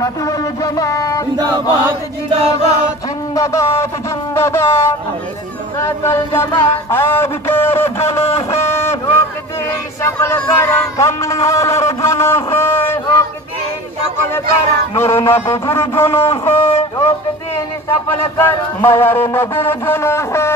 সুন্নাত ওয়াল জামাত। জিন্দাবাদ জিন্দাবাদ। জিন্দাবাদ জিন্দাবাদ। সুন্নাত ওয়াল জামাত। আজ তেরে জুলুসে লোক দিন সফল করম কমলিওয়ালার জুলুসে লোক দিন সফল করম নূর নবীর জুলুসে লোক দিন সফল করম মায়ার নবীর জুলুসে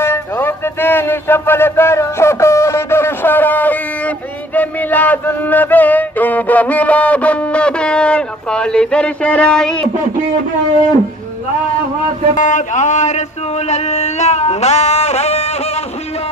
দিন সফল করম সকলদের সরাই। ঈদ মিলাদুন ঈদ মিলাদুন নবী সকলদের সেরাই তকবীর আল্লাহু আকবার ইয়া রাসূলুল্লাহ নারে রশিয়া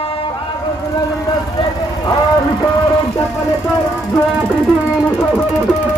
আজ তেরে সফল কর যোগ দিন সফল কর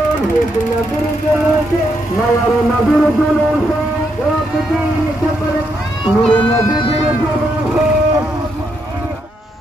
নবীর জুলুসে মায়ার নবীর জুলুসে যোগ দিন সফল নূর নবীর জুলুসে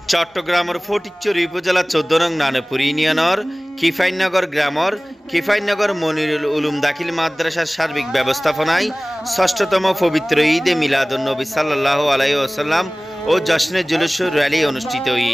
চট্টগ্রামের ফটিকচুরি উপজেলা চোদ্দ নং নানপুর ইউনিয়নের কিফাইনগর গ্রামর কিফাইনগর মনিরুল উলুম দাখিল মাদ্রাসার সার্বিক ব্যবস্থাপনায় ষষ্ঠতম পবিত্র ঈদে মিলাদুল নবী সাল্লাহ আলাই আসাল্লাম ও জশ্নে জুলুস র্যালি অনুষ্ঠিত ই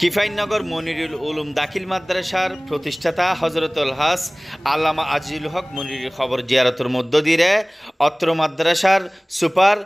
কিফাইনগর মনিরুল উলুম দাখিল মাদ্রাসার প্রতিষ্ঠাতা হজরতুল হাস আল্লামা আজিজুল হক মনিরুল খবর জিয়ারতের মধ্য দিয়ে অত্র মাদ্রাসার সুপার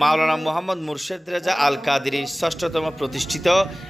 মাওলানা মোহাম্মদ মুর্শেদ রেজা আল কাদির ষষ্ঠতম প্রতিষ্ঠিত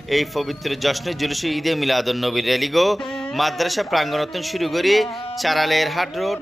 এই পবিত্র জশ্নে জুলুসু ঈদে মিলাদুন নবীর রেলিগো মাদ্রাসা প্রাঙ্গণতন শুরু করে চারালের হাট রোড,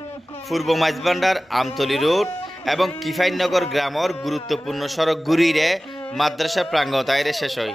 পূর্ব মাইজবান্ডার আমতলি রোড এবং কিফাইনগর গ্রামর গুরুত্বপূর্ণ সড়ক ঘুরিয়ে মাদ্রাসা প্রাঙ্গণ তাইরে শেষ হয়।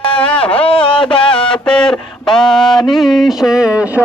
পানি শেষ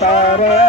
তারা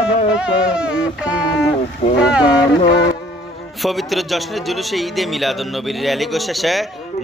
পবিত্র জশ্নের জুলুসে ঈদে মিলাদুন নবীর র্যালিগো শেষে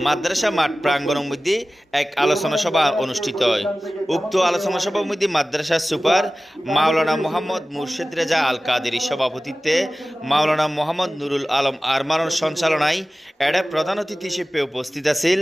মাদ্রাসা মাঠ প্রাঙ্গণের মধ্যে এক আলোচনা সভা অনুষ্ঠিত হয়। উক্ত আলোচনা সভার মধ্যে মাদ্রাসার সুপার মাওলানা মোহাম্মদ মুর্শেদ রেজা আল কাদেরি সভাপতিত্বে মাওলানা মোহাম্মদ নুরুল আলম আরমানের সঞ্চালনায় এডা প্রধান অতিথি হিসেবে উপস্থিত আছিল।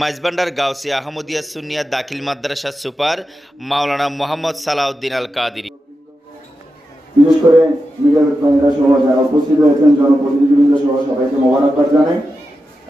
মাইজবান্ডার গাউসি আহমদিয়া সুনিয়া দাখিল মাদ্রাসার সুপার মাওলানা মোহাম্মদ সালাউদ্দিন আল কাদেরি বিশেষ করে মিডিয়া ভাইরা সহ যারা উপস্থিত হয়েছেন জনপ্রতিনিধিবৃন্দ সহ সবাইকে মোবারকবাদ জানাই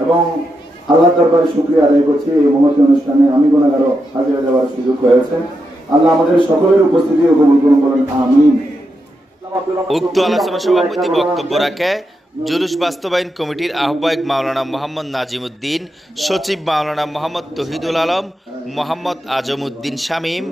এবং আল্লাহ দরবারে শুক্রিয়া আদায় করছি। এই মহতি অনুষ্ঠানে আমি গুণাগারও হাজিরা দেওয়ার সুযোগ হয়েছে। আল্লাহ আমাদের সকলের উপস্থিতি কবুল করুন, বলেন আমিন। উক্ত আলোচনা মধ্যে বক্তব্য রাখে জুলুস বাস্তবায়ন কমিটির আহ্বায়ক মাওলানা মোহাম্মদ নাজিমুদ্দিন, সচিব মাওলানা মোহাম্মদ তহিদুল আলম মোহাম্মদ আজমউদ্দিন শামীম,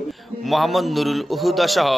মোহাম্মদ নুরুল উহুদা সহ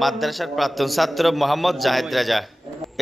মাদ্রাসার প্রাক্তন ছাত্র মোহাম্মদ জাহেদ রাজা।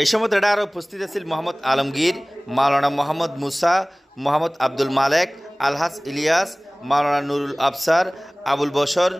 এই সময় তারা আরও উপস্থিত আছিল মোহাম্মদ আলমগীর, মাওলানা মোহাম্মদ মুসা, মোহাম্মদ আব্দুল মালেক আলহাস ইলিয়াস, মাওলানা নুরুল আফসার আবুল বসর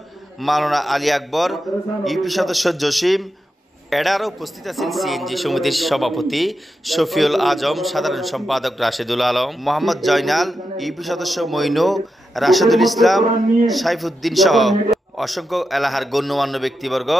মাওলানা আলী আকবর, ইউপি সদস্য জসিম। এডারও উপস্থিত আছেন সিএনজি সমিতির সভাপতি শফিউল আজম, সাধারণ সম্পাদক রাশেদুল আলম, মোহাম্মদ জয়নাল, ইউপি সদস্য মইনু রাশেদুল ইসলাম সাইফুদ্দিন সহ অসংখ্য এলাহার গণ্যমান্য ব্যক্তিবর্গ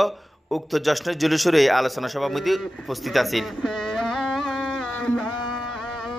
উক্ত জশ্নের জুলুসুর আলোচনা মধ্যে উপস্থিত আছেন।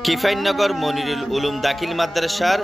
কিফাইনগর মনিরুল উলুম দাখিল মাদ্রাসার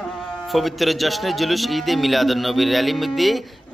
পবিত্র জশ্নে জুলুস ঈদে মিলাদুন নবীর র্যালির মধ্যে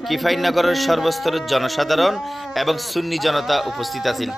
কিফাইনগরের সর্বস্তরের জনসাধারণ এবং সুন্নি জনতা উপস্থিত আছেন।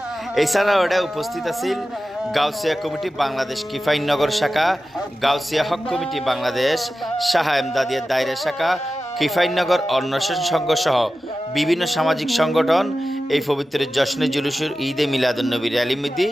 এছাড়াও এটা উপস্থিত আছেন গাউসিয়া কমিটি বাংলাদেশ কিফাইনগর শাখা গাউসিয়া হক কমিটি বাংলাদেশ শাহা এমদাদিয়া দায়রা শাখা কিফাইনগর অন্বেষণ সংঘ সহ বিভিন্ন সামাজিক সংগঠন এই পবিত্র জশ্নে জুলুসুর ঈদে মিলাদুন নবীর র্যালির মধ্যে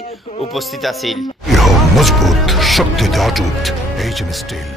উপস্থিত আছেন দৃঢ় মজবুত শক্তিতে অটুট এইচএম স্টিল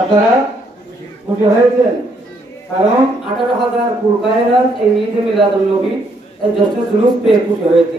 আপনারা খুশি হয়েছেন? কারণ আঠারো হাজার কুরকায়নার এই ঈদ মিলাদুল নবী এই জ্যেষ্ঠ জুলুস পেয়ে খুশি হয়েছে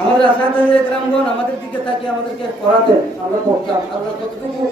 আমাদের আসাতে গ্রামগণ আমাদের দিকে তাকিয়ে আমাদেরকে পড়াতেন, আমরা পড়তাম। আমরা কতটুকু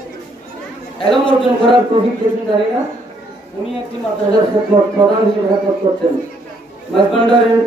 এলম অর্জন করার প্রফিট দিয়েছেন জানি না? উনি একটি মাদ্রাসার খেদমত প্রধান হিসেবে খেদমত করতেন। মাঝবান্ডারের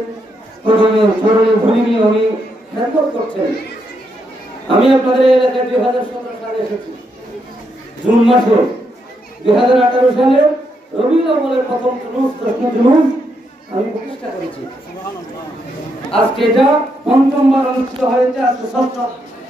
প্রথমে উনি খেদমত করছেন আমি আপনাদের এলাকায় দুই হাজার সতেরো সালে এসেছি। জুন মাসে দুই হাজার আঠারো সালে রবি আউ্বালের প্রথম জুলুস, প্রশ্ন জুলুস আমি প্রতিষ্ঠা করেছি। আজকে এটা পঞ্চমবার অনুষ্ঠিত হয়েছে, আজকে ষষ্ঠ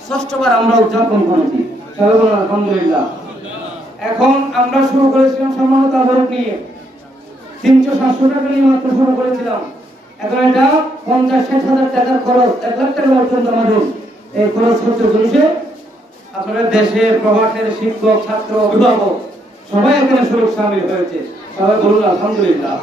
ষষ্ঠবার আমরা উদযাপন করেছি। আলহামদুলিল্লাহ। এখন আমরা শুরু করেছিলাম নিয়ে। তিনশো সাতশো টাকা নিয়ে মাত্র শুরু করেছিলাম। এখন এটা পঞ্চাশ ষাট হাজার টাকার খরচ, এক লাখ টাকা পর্যন্ত এই খরচ করতে চলেছে। আপনারা দেশের প্রবাসের শিক্ষক, ছাত্র, অভিভাবক সবাই এখানে সুযোগ সামিল হয়েছে। সবাই বলুন, আলহামদুলিল্লাহ।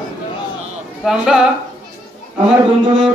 তো আমরা আমার বন্ধুদের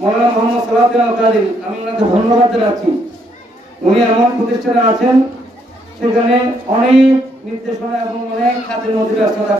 মৌলানা মোহাম্মদ সালাউদ্দিন আল আমি ওনাকে ধন্যবাদ জানাচ্ছি। উনি এমন প্রতিষ্ঠানে আছেন সেখানে অনেক নির্দেশনা এবং অনেক খাতের মধ্যে ব্যস্ততা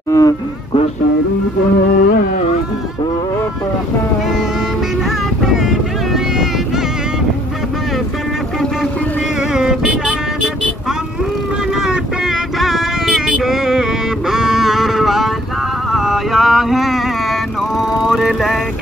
हम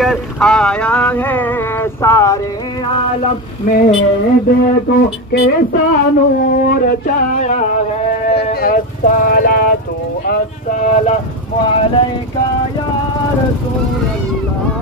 लेकर आया है सारे आलम। में देखो कैसा नूर छाया है। असला तो असला वालेका या रसूल अल्लाह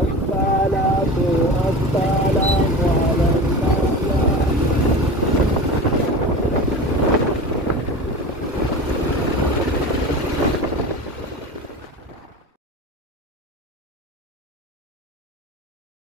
अस्सला तो अस्सला